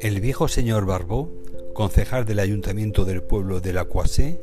El viejo señor Barbó, concejal del ayuntamiento del pueblo de La Coisée,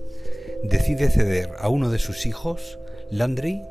decide ceder a uno de sus hijos, Landry,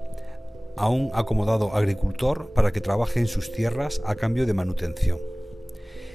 a un acomodado agricultor para que trabaje en sus tierras a cambio de manutención.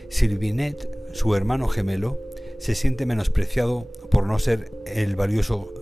Sylvinet, su hermano gemelo, se siente menospreciado por no ser el valioso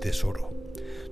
tesoro,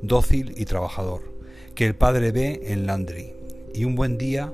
dócil y trabajador, que el padre ve en Landry, y un buen día,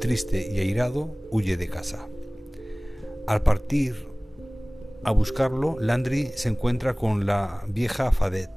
triste y airado, huye de casa. Al partir a buscarlo, Landry se encuentra con la vieja Fadet,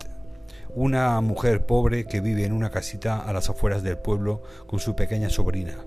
una mujer pobre que vive en una casita a las afueras del pueblo con su pequeña sobrina,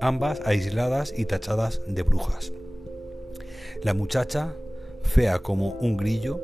ambas aisladas y tachadas de brujas. La muchacha, fea como un grillo,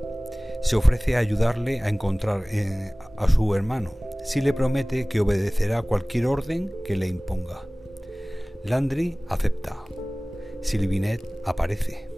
se ofrece a ayudarle a encontrar eh, a su hermano, si le promete que obedecerá cualquier orden que le imponga. Landry acepta. Sylvinet aparece.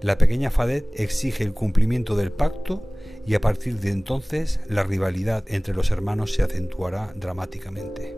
La pequeña Fadet exige el cumplimiento del pacto y a partir de entonces la rivalidad entre los hermanos se acentuará dramáticamente.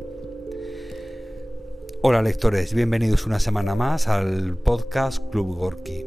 Hola lectores, bienvenidos una semana más al podcast Club Gorky.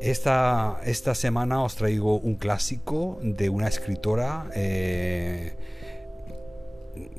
Esta, esta semana os traigo un clásico de una escritora eh,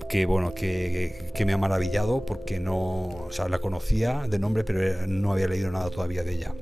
que bueno que, me ha maravillado porque no la conocía de nombre pero no había leído nada todavía de ella.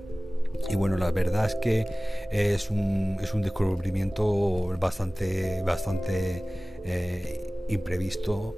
Y bueno la verdad es que es un, es un descubrimiento bastante bastante eh, imprevisto.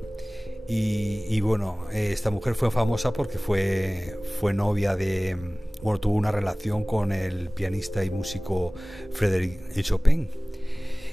Y, bueno esta mujer fue famosa porque fue fue novia de bueno tuvo una relación con el pianista y músico Frédéric Chopin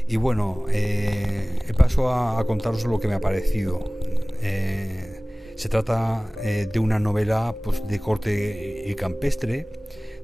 y bueno, eh, paso a, contaros lo que me ha parecido. Eh, se trata eh, de una novela pues, de corte y campestre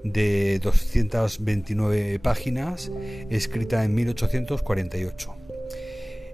de 229 páginas, escrita en 1848,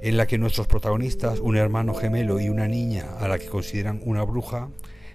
en la que nuestros protagonistas, un hermano gemelo y una niña a la que consideran una bruja,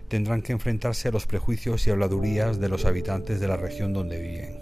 tendrán que enfrentarse a los prejuicios y habladurías de los habitantes de la región donde viven.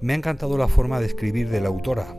Me ha encantado la forma de escribir de la autora,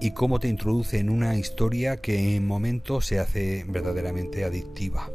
y cómo te introduce en una historia que en momentos se hace verdaderamente adictiva.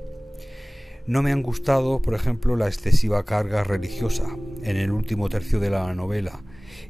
No me han gustado, por ejemplo, la excesiva carga religiosa en el último tercio de la novela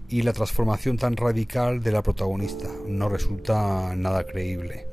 y la transformación tan radical de la protagonista. No resulta nada creíble.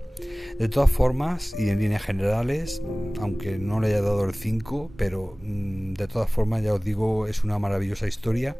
De todas formas, y en líneas generales, aunque no le haya dado el 5, pero mm, de todas formas, ya os digo, es una maravillosa historia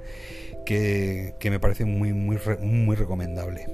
que, me parece muy, muy, muy recomendable.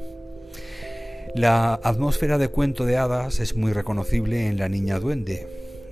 La atmósfera de cuento de hadas es muy reconocible en La Niña Duende,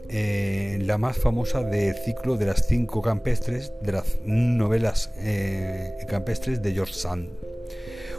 eh, la más famosa del ciclo de las cinco campestres, de las novelas eh, campestres de George Sand.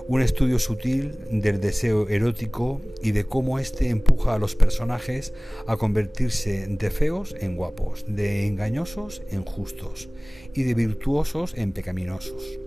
Un estudio sutil del deseo erótico y de cómo éste empuja a los personajes a convertirse de feos en guapos, de engañosos en justos y de virtuosos en pecaminosos.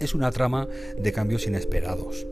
Es una trama de cambios inesperados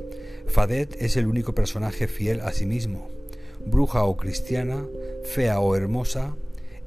Fadet es el único personaje fiel a sí mismo. Bruja o cristiana, fea o hermosa,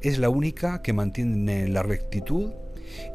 es la única que mantiene la rectitud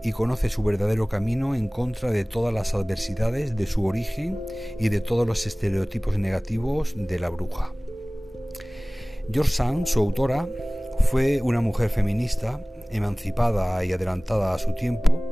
y conoce su verdadero camino en contra de todas las adversidades de su origen y de todos los estereotipos negativos de la bruja. George Sand, su autora, fue una mujer feminista, emancipada y adelantada a su tiempo,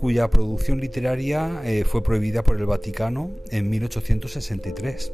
cuya producción literaria eh, fue prohibida por el Vaticano en 1863.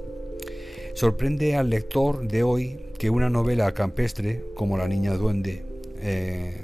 Sorprende al lector de hoy que una novela campestre como La Niña Duende eh,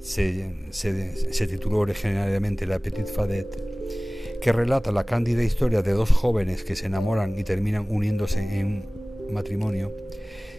se, tituló originariamente La Petite Fadette, que relata la cándida historia de dos jóvenes que se enamoran y terminan uniéndose en matrimonio,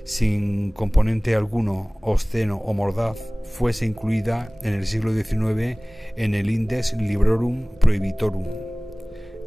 sin componente alguno obsceno o mordaz, fuese incluida en el siglo XIX en el Index Librorum Prohibitorum,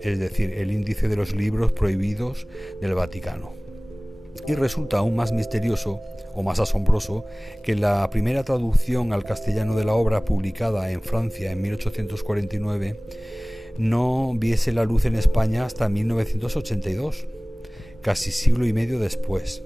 es decir, el índice de los libros prohibidos del Vaticano. Y resulta aún más misterioso o más asombroso que la primera traducción al castellano de la obra publicada en Francia en 1849 no viese la luz en España hasta 1982, casi siglo y medio después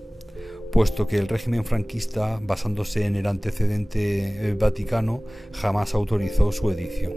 puesto que el régimen franquista, basándose en el antecedente eh, vaticano, jamás autorizó su edición.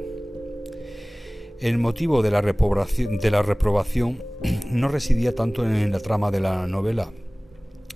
El motivo de la, de la reprobación no residía tanto en la trama de la novela,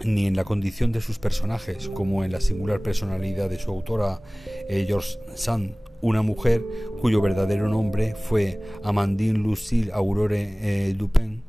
ni en la condición de sus personajes, como en la singular personalidad de su autora eh, George Sand, una mujer cuyo verdadero nombre fue Amandine Lucille Aurore eh, Dupin,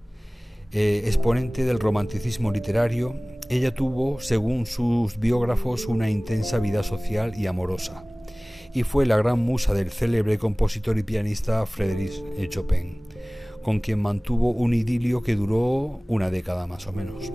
exponente del romanticismo literario, ella tuvo, según sus biógrafos, una intensa vida social y amorosa, y fue la gran musa del célebre compositor y pianista Frédéric Chopin, con quien mantuvo un idilio que duró una década más o menos.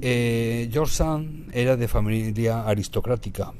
Eh, George Sand era de familia aristocrática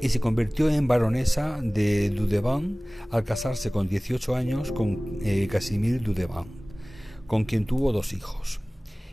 y se convirtió en baronesa de Dudevant al casarse con 18 años con eh, Casimir Dudevant, con quien tuvo dos hijos,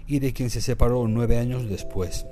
y de quien se separó nueve años después.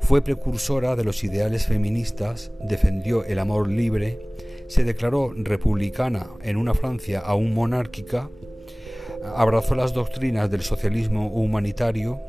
Fue precursora de los ideales feministas, defendió el amor libre, se declaró republicana en una Francia aún monárquica, abrazó las doctrinas del socialismo humanitario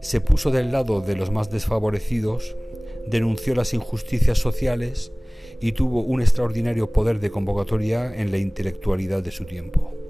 se puso del lado de los más desfavorecidos, denunció las injusticias sociales y tuvo un extraordinario poder de convocatoria en la intelectualidad de su tiempo.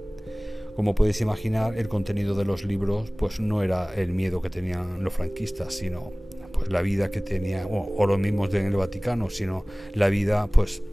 Como podéis imaginar, el contenido de los libros pues no era el miedo que tenían los franquistas, sino pues la vida que tenía o, los mismos del Vaticano, sino la vida pues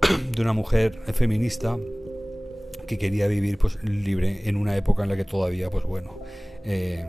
de una mujer feminista que quería vivir pues libre en una época en la que todavía pues bueno eh,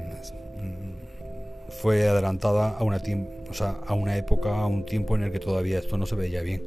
fue adelantada a una, o sea, a una época, a un tiempo en el que todavía esto no se veía bien.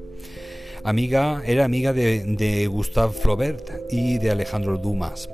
Amiga, era amiga de, de Gustave Flaubert y de Alejandro Dumas.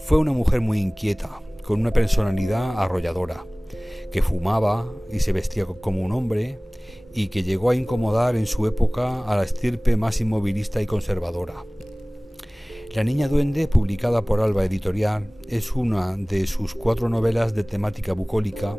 Fue una mujer muy inquieta, con una personalidad arrolladora, que fumaba y se vestía como un hombre y que llegó a incomodar en su época a la estirpe más inmovilista y conservadora. La Niña Duende, publicada por Alba Editorial, es una de sus cuatro novelas de temática bucólica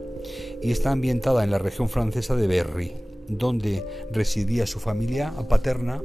y está ambientada en la región francesa de Berry, donde residía su familia paterna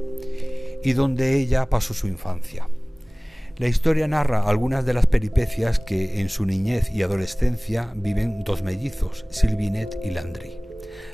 y donde ella pasó su infancia. La historia narra algunas de las peripecias que en su niñez y adolescencia viven dos mellizos, Sylvinette y Landry,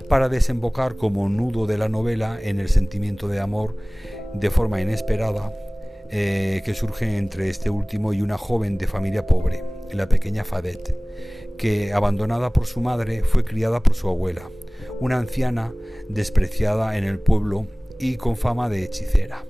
para desembocar como nudo de la novela en el sentimiento de amor de forma inesperada eh, que surge entre este último y una joven de familia pobre, la pequeña Fadette, que, abandonada por su madre, fue criada por su abuela, una anciana despreciada en el pueblo y con fama de hechicera.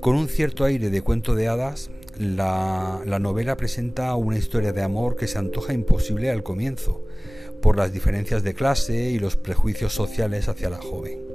Con un cierto aire de cuento de hadas, la, la, novela presenta una historia de amor que se antoja imposible al comienzo, por las diferencias de clase y los prejuicios sociales hacia la joven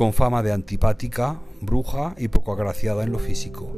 con fama de antipática, bruja y poco agraciada en lo físico.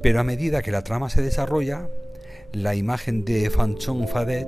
Pero a medida que la trama se desarrolla, la imagen de Fanchon Fadet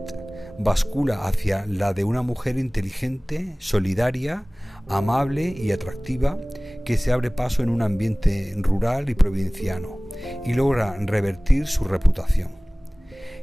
bascula hacia la de una mujer inteligente, solidaria, amable y atractiva que se abre paso en un ambiente rural y provinciano y logra revertir su reputación.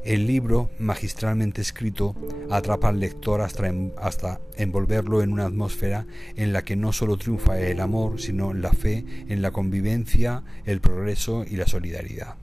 El libro, magistralmente escrito, atrapa al lector hasta, envolverlo en una atmósfera en la que no solo triunfa el amor, sino la fe en la convivencia, el progreso y la solidaridad.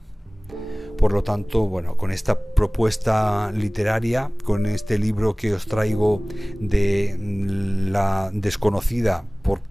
Por lo tanto, bueno, con esta propuesta literaria, con este libro que os traigo de la desconocida por,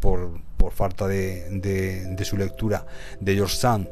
por, falta de, de, su lectura de George Sand,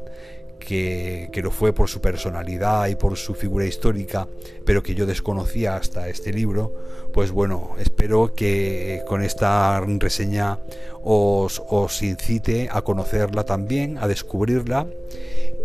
que, lo fue por su personalidad y por su figura histórica, pero que yo desconocía hasta este libro, pues bueno, espero que con esta reseña os, incite a conocerla también, a descubrirla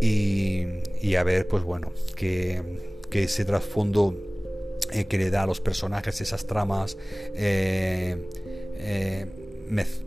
y, a ver, pues bueno, que, ese trasfondo eh, que le da a los personajes, esas tramas, eh, eh,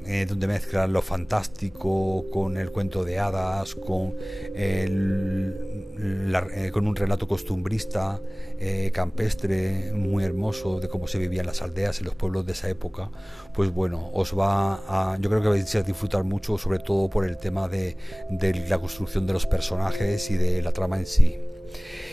eh, donde mezclan lo fantástico con el cuento de hadas, con, eh, con un relato costumbrista, eh, campestre, muy hermoso de cómo se vivían las aldeas y los pueblos de esa época, pues bueno, os va a, yo creo que vais a disfrutar mucho, sobre todo por el tema de, de la construcción de los personajes y de la trama en sí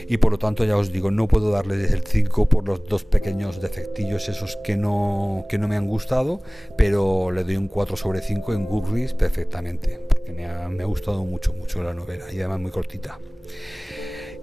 y por lo tanto ya os digo, no puedo darles el 5 por los dos pequeños defectillos esos que no, que no me han gustado, pero le doy un 4 sobre 5 en Goodreads perfectamente, porque me ha, me ha gustado mucho, mucho la novela y además muy cortita.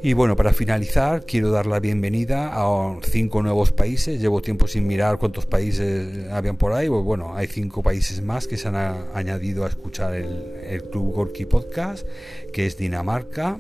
Y bueno, para finalizar, quiero dar la bienvenida a cinco nuevos países. Llevo tiempo sin mirar cuántos países habían por ahí. Pues bueno, hay cinco países más que se han añadido a escuchar el, el Club Gorky Podcast, que es Dinamarca,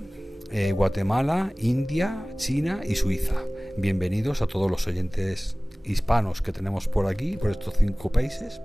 eh, Guatemala, India, China y Suiza. bienvenidos a todos los oyentes hispanos que tenemos por aquí, por estos cinco países.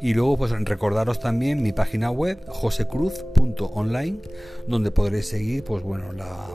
Y luego, pues recordaros también mi página web, josecruz.online, donde podréis seguir, pues bueno, la,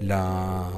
la,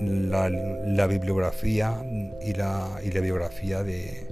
la, bibliografía y la, y la biografía de,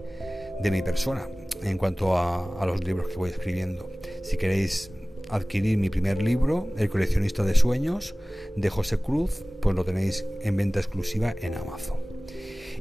de mi persona en cuanto a, a, los libros que voy escribiendo. Si queréis adquirir mi primer libro, El coleccionista de sueños, de José Cruz, pues lo tenéis en venta exclusiva en Amazon.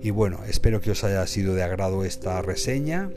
Y bueno, espero que os haya sido de agrado esta reseña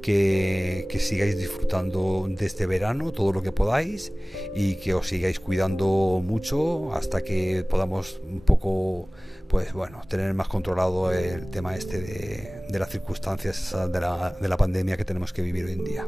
que, sigáis disfrutando de este verano todo lo que podáis y que os sigáis cuidando mucho hasta que podamos un poco pues bueno tener más controlado el tema este de, las circunstancias de la, de la pandemia que tenemos que vivir hoy en día.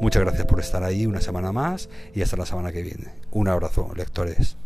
Muchas gracias por estar ahí una semana más y hasta la semana que viene. Un abrazo lectores